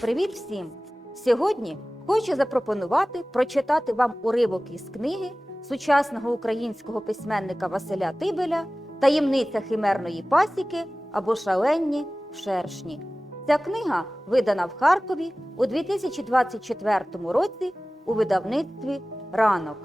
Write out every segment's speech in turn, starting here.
Привіт всім! Сьогодні хочу запропонувати прочитати вам уривок із книги сучасного українського письменника Василя Тибеля Таємниця химерної пасіки або шаленні шершні. Ця книга видана в Харкові у 2024 році у видавництві Ранок.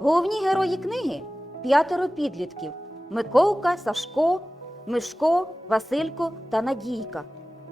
Головні герої книги п'ятеро підлітків Миколка, Сашко, Мишко, Василько та Надійка,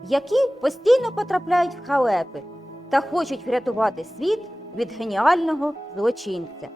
які постійно потрапляють в халепи та хочуть врятувати світ від геніального злочинця.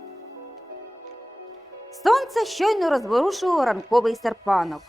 Сонце щойно розворушило ранковий серпанок,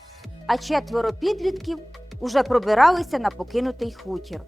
а четверо підлітків уже пробиралися на покинутий хутір.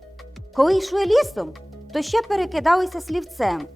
Коли йшли лісом, то ще перекидалися слівцем,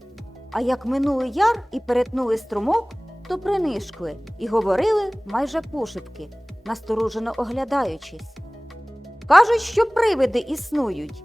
а як минули яр і перетнули струмок, то принишкли і говорили майже пошепки, насторожено оглядаючись. Кажуть, що привиди існують,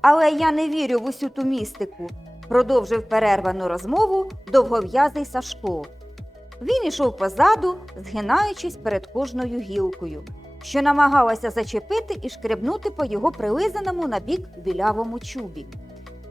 але я не вірю в усю ту містику, продовжив перервану розмову довгов'язий Сашко. Він ішов позаду, згинаючись перед кожною гілкою, що намагалася зачепити і шкребнути по його прилизаному на бік білявому чубі.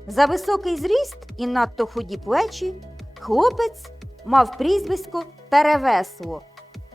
За високий зріст і надто худі плечі хлопець мав прізвисько Перевесло.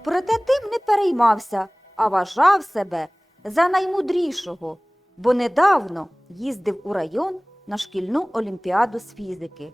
Проте тим не переймався, а вважав себе за наймудрішого, бо недавно їздив у район на шкільну олімпіаду з фізики.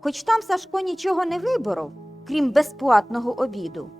Хоч там Сашко нічого не виборов, крім безплатного обіду,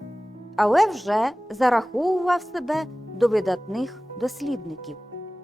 але вже зараховував себе до видатних дослідників,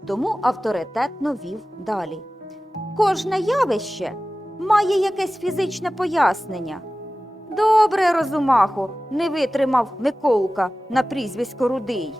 тому авторитетно вів далі. Кожне явище має якесь фізичне пояснення. Добре, розумахо, не витримав Миколка на прізвисько Рудий.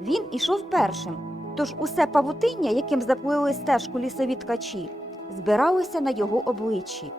Він ішов першим, тож усе павутиння, яким заплили стежку лісові ткачі, збиралося на його обличчі.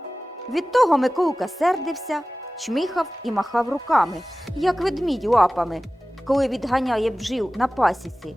Від того Миколка сердився, чмихав і махав руками, як ведмідь лапами, коли відганяє бджіл на пасіці.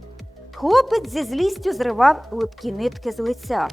Хлопець зі злістю зривав липкі нитки з лиця.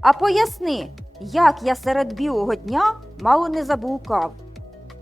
А поясни, як я серед білого дня мало не заблукав.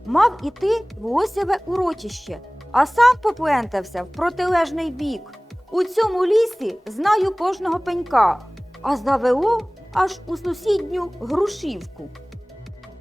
Мав іти в лосяве урочище, а сам поплентався в протилежний бік. У цьому лісі знаю кожного пенька, а завело аж у сусідню грушівку.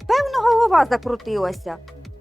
Певно, голова закрутилася,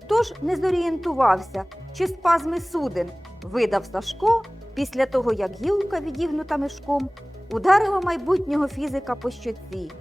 тож не зорієнтувався, чи спазми суден, видав Сашко після того, як гілка, відігнута мішком, ударила майбутнього фізика по щоці,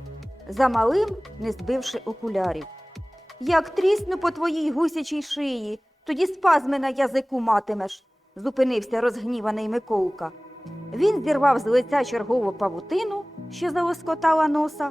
замалим не збивши окулярів. Як трісну по твоїй гусячій шиї, тоді спазми на язику матимеш, зупинився розгніваний Миколка. Він зірвав з лиця чергову павутину, що залоскотала носа.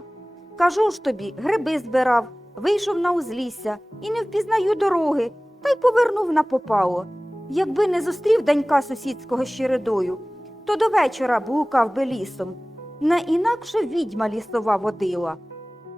Кажу ж тобі, гриби збирав, вийшов на узлісся і не впізнаю дороги, та й повернув на попало. Якби не зустрів данька сусідського щередою, то до вечора блукав би лісом. Не інакше відьма лісова водила.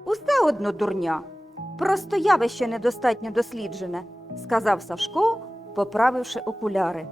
Усе одно дурня. Просто явище недостатньо досліджене, сказав Сашко, поправивши окуляри.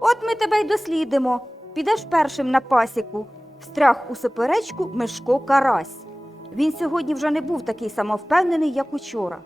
От ми тебе й дослідимо. Підеш першим на пасіку, встряг у суперечку Мишко Карась. Він сьогодні вже не був такий самовпевнений, як учора.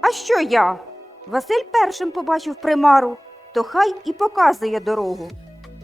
А що я? Василь першим побачив примару, то хай і показує дорогу.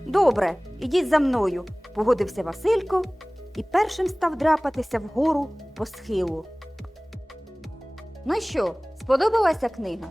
Добре, ідіть за мною, погодився Василько і першим став дряпатися вгору по схилу. Ну що, сподобалася книга?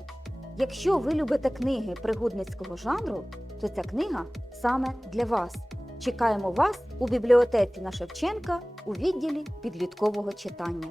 Якщо ви любите книги пригодницького жанру, то ця книга саме для вас. Чекаємо вас у бібліотеці на Шевченка у відділі підліткового читання.